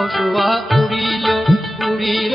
পশুয়া উড়িল উড়িল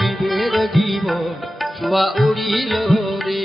জীবের জীবন শুয়া উড়িল রে।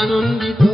আনন্দিত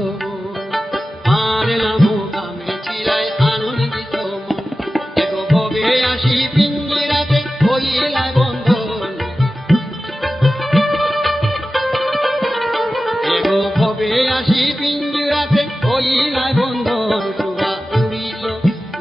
আসি পিঞ্জুরাতে ওই নাই বন্ধন শুয়া উড়িল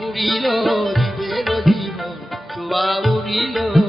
উড়িল জীবন শুয়া উড়িল।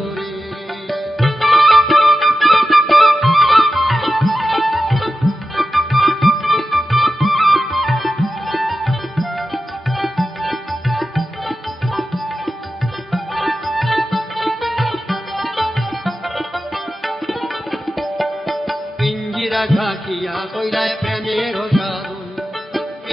রে পিঞ্জিরা সাকিয়া কইলায় প্রেমের সাধু।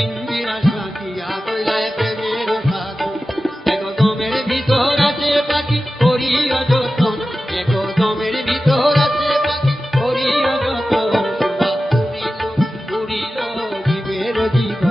ইন্দিরা সাকিয়া কইলায় প্রেমের সাধন একদমের ভিতর আছে পাখি করিও যতন। একদমের ভিতর আছে পাখি করিও যতন। উড়িল উড়িল জীবের জীবন।